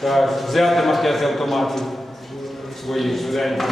Так, взяти макети автоматів своїх швиденько.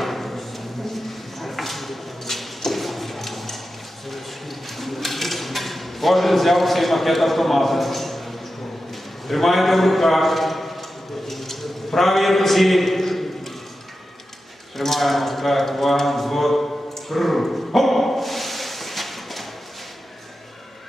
Кожен взяв свій макет автомата. Тримаєте в руках. В правій руці. Тримаємо так, звод. Хоп!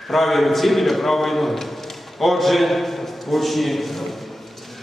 В правій руці біля правої ноги. Отже, учні,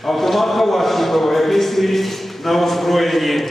автомат Калашникова, який стоїть на озброєнні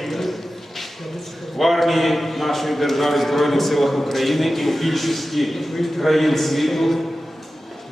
в армії нашої держави Збройних силах України і в більшості країн світу,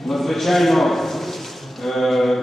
надзвичайно е,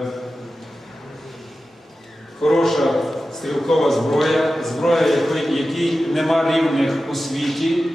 хороша стрілкова зброя, зброя, якій нема рівних у світі,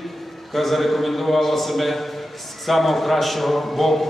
яка зарекомендувала себе з самого кращого боку.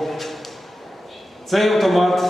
Цей автомат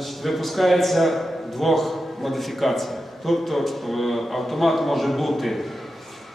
значить, випускається в двох модифікаціях. Тобто е, автомат може бути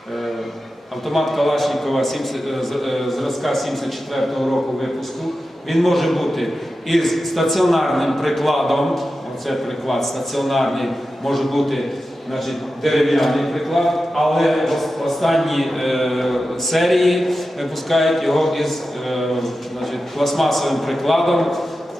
е, автомат Калашникова 70, е, зразка 74-го року випуску. Він може бути із стаціонарним прикладом. Оце приклад стаціонарний, може бути значить, дерев'яний приклад, але ос- останні серії випускають його із значить, пластмасовим прикладом,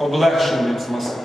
облегшеним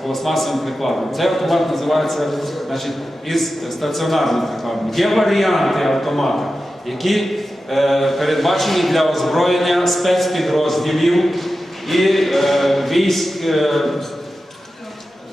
пластмасовим прикладом. Цей автомат називається значить, із стаціонарним прикладом. Є варіанти автомата, які е, передбачені для озброєння спецпідрозділів і е, військ. е,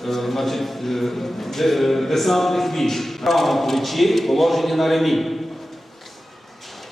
Е, значить, е, десантних військ. Правому плечі положені на ремінь.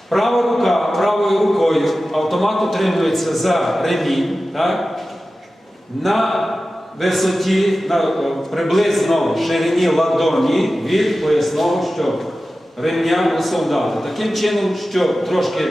Права рука правою рукою автомат утримується за ремінь так? На висоті на, е, приблизно ширині ладоні від поясного щоку. Ремня у солдата. Таким чином, що трошки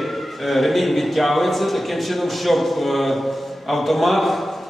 е, ремінь відтягується, таким чином, щоб е, автомат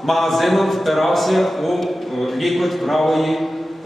магазином впирався у лікоть правої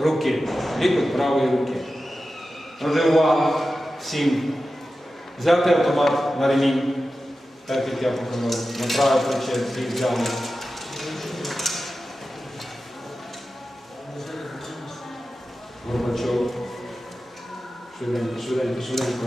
руки. Лікоть правої руки. Увага всім. Взяти автомат на ремінь, так як я показав, на праве плече і взяли. Швиденько, швиденько, швиденько.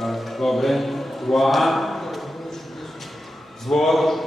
Так, добре. Увага. Звод.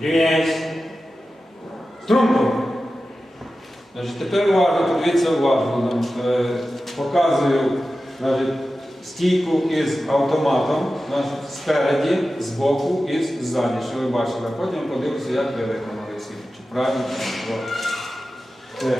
Рівняйсь. Значить, тепер уважно, подивіться уважно. Е, показую значить, стійку із автоматом значить, спереді, збоку і ззаді, що ви бачили. Потім подивимося, як ви виконали всі. Правильно? Це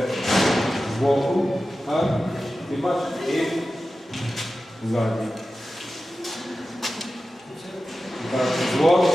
збоку, так? І бачите, і ззаді. Так, звод.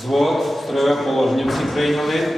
Звод, строєве положення всі прийняли.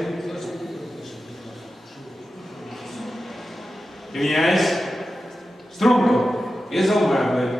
Рівняйсь. Струнку. І завмерли.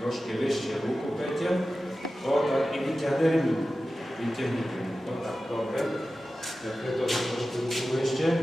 Трошки вище руку Петя. Отак. І відтягни ремінь. Відтягніть ремінь. Отак. Добре. Теж трошки руку вище.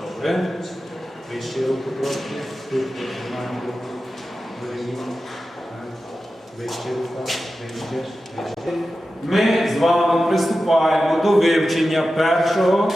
Добре. Вище руку трошки. Тут тримаємо руку. Ремінь. Вище рука. Вище. Вище. Ми з вами приступаємо до вивчення першого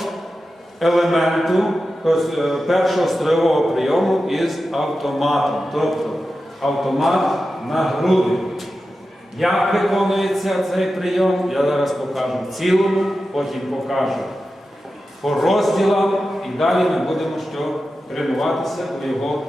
елементу, е, першого строєвого прийому із автоматом. Тобто автомат на груди. Як виконується цей прийом, я зараз покажу в цілому, потім покажу по розділам і далі ми будемо що тренуватися у його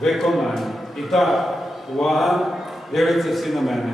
виконанні. І так, увага, дивіться всі на мене.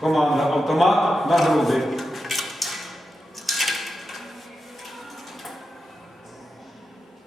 Команда автомат на груди.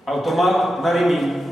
Автомат на ремінь.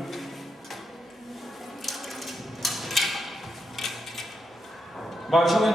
Бачили?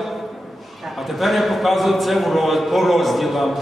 А тепер я показую це по розділам.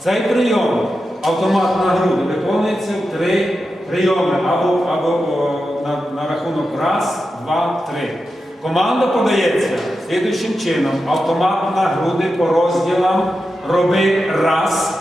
Цей прийом автомат на груди виконується в три прийоми або, або о, на, на рахунок раз, два, три. Команда подається слідуючим чином. Автомат на груди по розділам роби раз,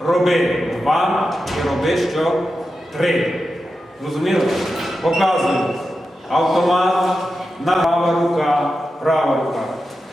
роби два і роби що три. Зрозуміло? Показую. Автомат на права рука. права рука.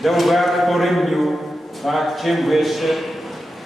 Де вверх по ремню, так, чим вище.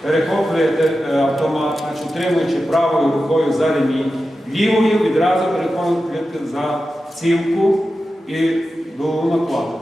Перехоплюєте е, автомат, значить, утримуючи правою рукою за ремінь, лівою відразу перехоплюєте за цівку і до накладу.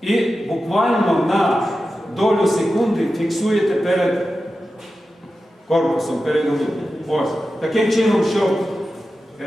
І буквально на долю секунди фіксуєте перед корпусом, перед груддю. Ось. Таким чином, що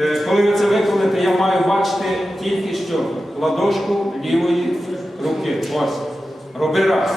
е, коли ви це виконаєте, я маю бачити тільки що ладошку лівої руки. Ось. Роби раз.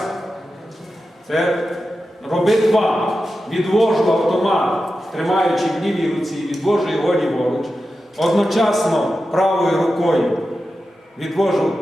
Це роби два. Відвожу автомат, тримаючи в лівій руці, відвожу його ліворуч. Одночасно правою рукою відвожу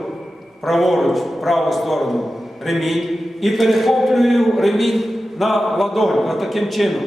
праворуч, в праву сторону ремінь і перехоплюю ремінь на ладонь, от таким чином,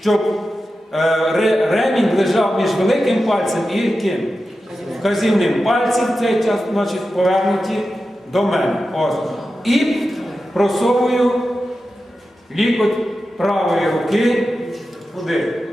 щоб е, ремінь лежав між великим пальцем і ким? Вказівним пальцем час, значить, повернуті до мене. Ось. І просовую лікоть правої руки куди?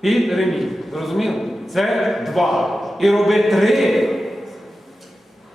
Під ремінь. Зрозуміло? Це два. І роби три.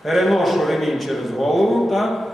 Переношу ремінь через голову, так?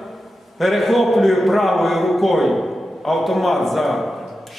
перехоплюю правою рукою автомат за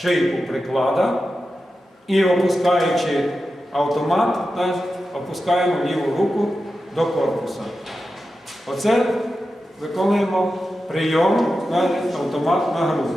шийку приклада і опускаючи автомат, так, опускаємо ліву руку до корпуса. Оце виконуємо прийом так, автомат на груди.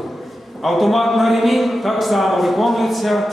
Автомат на ремінь так само виконується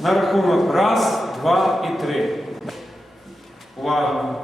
на рахунок раз, два і три. Увага!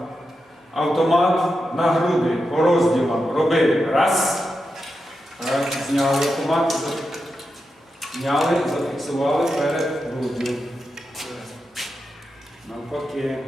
Автомат на груди по розділам робили раз. Зняли автомат, зняли, зафіксували перед груддю. Навпаки.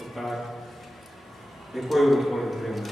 Отак. Якою рукою тримати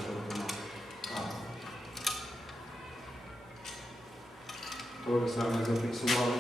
Ви саме зафіксували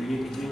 лікті.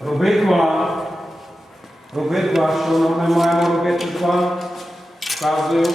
Роби два. Роби два. Що ми маємо робити два? Вказую.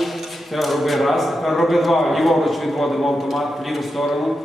Це роби раз. Тепер роби два. Ліворуч відводимо автомат в ліву сторону.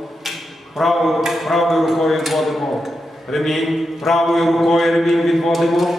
Правою, правою рукою відводимо ремінь. Правою рукою ремінь відводимо.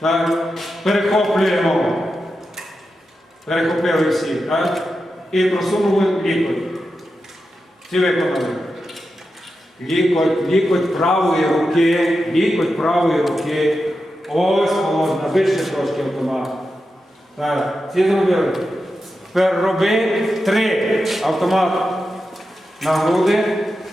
Так. Перехоплюємо. Перехопили всі. Так? І просунули лікоть. Всі виконали. Лікоть, лікоть правої руки, лікоть правої руки. Ось холодна, вище трошки автомат. Так, всі зробили. Тепер роби три. Автомат на груди.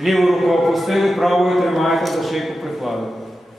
Ліву руку опустили, правою тримаєте за шийку прикладу.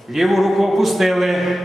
Ліву руку опустили.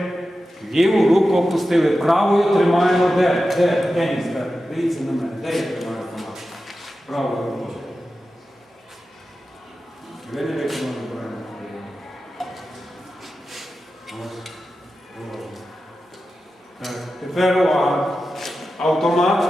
Ліву руку опустили. Правою тримаємо де? Де? Де? Дивіться на мене. Де я тримаю автомат? Правою рукою. Ви не виконали правильно. Ось. Тепер увага. Автомат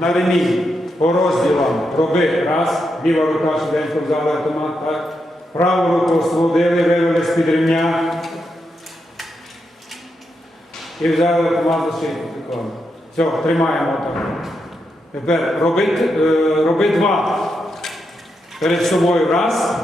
на ремінь по розділам. Роби. Раз. Ліва рука швиденько взяла автомат. Так. Праву руку освободили, вивели з-під ремня. І взяли автомат за шийку. Все, тримаємо так. Тепер роби, е, роби два. Перед собою раз.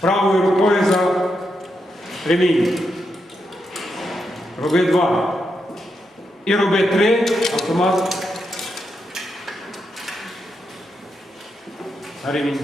Правою рукою за ремінь. Роби два. І роби три, автомат. На ремінь.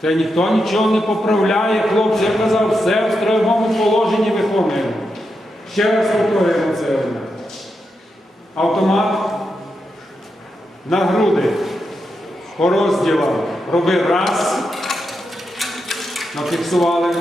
Це ніхто нічого не поправляє, хлопці. Я казав, все в строєвому положенні виконуємо. Ще раз повторюємо це одне. Автомат на груди. По розділам. Роби раз. Нафіксували.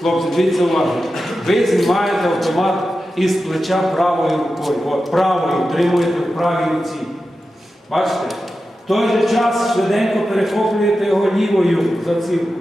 Хлопці, дивіться уважно. Ви знімаєте автомат із плеча правою рукою. От, правою тримуєте в правій руці. Бачите? В той же час швиденько перехоплюєте його лівою за цівку.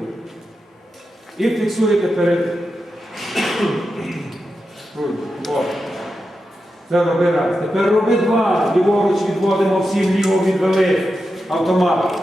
І фіксуєте перед. Це роби раз. Тепер роби два. Ліворуч відводимо всі вліво відвели автомат.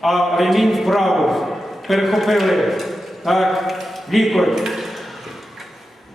А ремінь вправо. Перехопили. Так. Лікоть.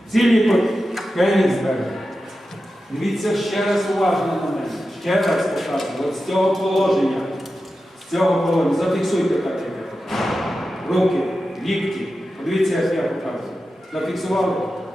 Всі лікоть. Кенігсберг. Дивіться ще раз уважно на мене. Ще раз показую. От з цього положення. З цього положення. Зафіксуйте так. я. Руки, лікті. Дивіться, як я показую. Зафіксували?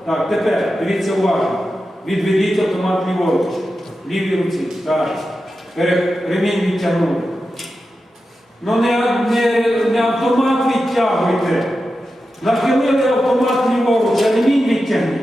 Так, тепер дивіться уважно. Відведіть автомат ліворуч. Лівій руці. Так. Ремінь відтягнули. Ну не, не, не автомат відтягуйте. Нахилили автомат ліворуч, а ремінь відтягніть.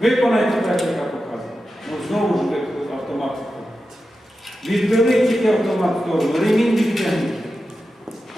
Виконайте так, як я показую. Ну, знову ж автомат. Відвели тільки автомат в сторону. Ремінь відтягніть.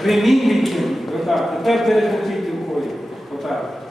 Ремінь відтягніть. Отак. Тепер перехопіть рукою. Отак.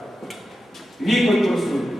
Лікоть просуньте.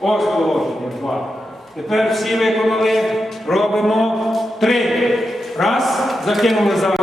Ось положення. Два. Тепер всі виконали. Робимо три. Раз. Закинули за.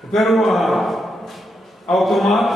Тепер увага. Автомат.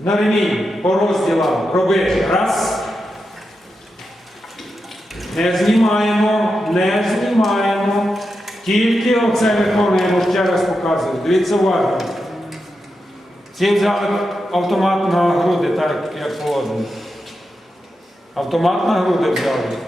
На ремінь по розділам роби. Раз. Не знімаємо, не знімаємо. Тільки оце виконуємо, ще раз показую. Дивіться уважно. Всі взяли автомат на груди, так як положено. Автомат на груди взяли.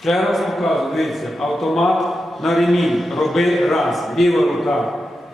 Ще раз показую, дивіться, автомат на ремінь. Роби раз. Ліва рука.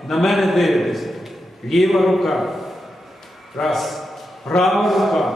На мене дивитеся. Ліва рука. Раз. Права рука.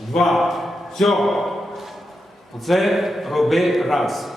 Два. Все. Оце роби раз.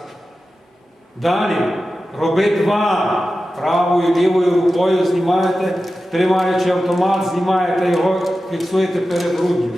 Далі роби два. Правою, лівою рукою знімаєте, тримаючи автомат, знімаєте його, фіксуєте перед груддю.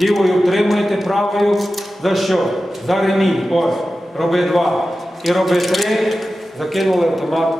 Лівою втримуєте, правою за що? За ремінь. Ось. Роби два. І роби три. Закинули автомат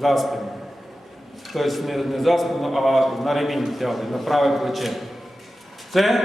за спину. Тобто не, не за спину, а на ремінь взяли, на праве плече. Це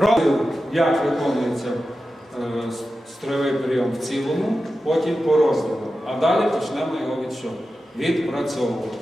розділ, як виконується е, строєвий прийом в цілому, потім по розділу. А далі почнемо його від що? Відпрацьовувати.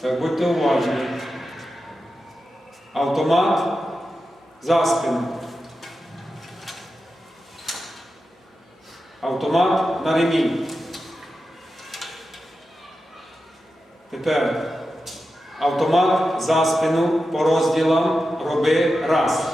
Так, будьте уважні. Автомат за спину. Автомат на ремінь. Тепер Автомат за спину по розділам роби раз.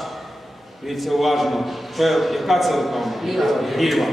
Дивіться уважно. Яка це рука? Ліва. Ліва.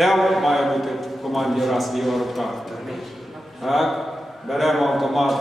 Де має бути в команді раз ліва рука? Так. Беремо автомат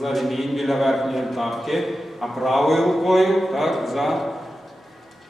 за ремінь біля верхньої тапки, а правою рукою так, за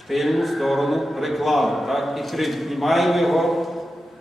тильну сторону рекламу. Так, і піднімаємо його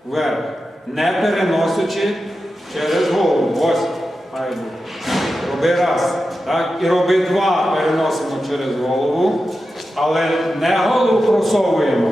вверх, не переносячи через голову. Ось має бути. Роби раз. Так, і роби два, переносимо через голову, але не голову просовуємо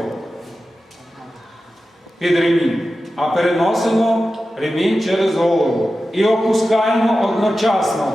під ремінь, а переносимо ремінь через голову. І опускаємо одночасно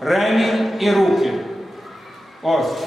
ремінь і руки. Ось.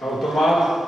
Автомат.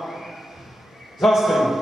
За спину.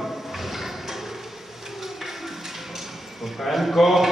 Тихенько.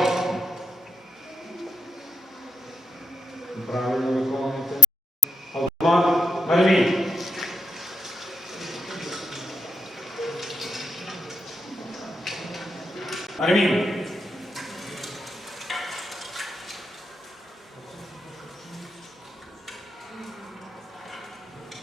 Правильно виконуєте. Автомат на ремінь. На ремінь.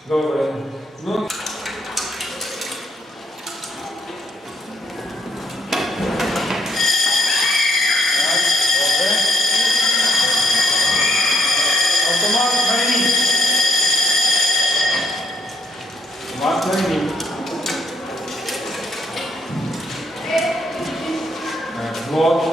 Добре. Ну, так, добре. Автомат на ремінь. Автомат на ремінь. Так, Взвод.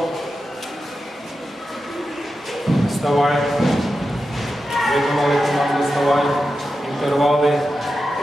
Вставай. Виконали команду вставай. Інтервали.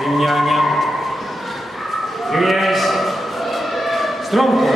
Рівняння. Рівняйся. Струнко.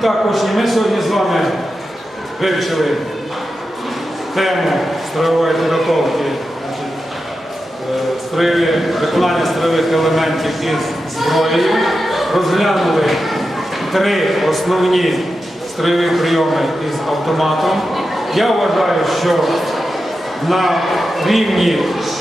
Також і ми сьогодні з вами вивчили тему строєвої підготовки, е, виконання строєвих елементів із зброєю. Розглянули три основні строєві прийоми із автоматом. Я вважаю, що на рівні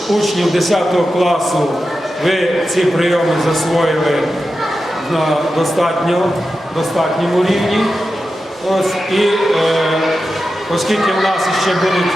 учнів 10 класу ви ці прийоми засвоїли на достатньо, достатньому рівні. Ось, і е, оскільки в нас ще будуть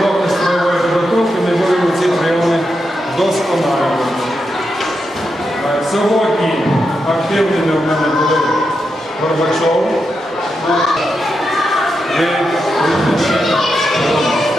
уроки строєвої підготовки, ми будемо ці прийоми досконалювати. Е, Сьогодні активними в мене були Горбачов,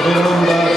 wygląda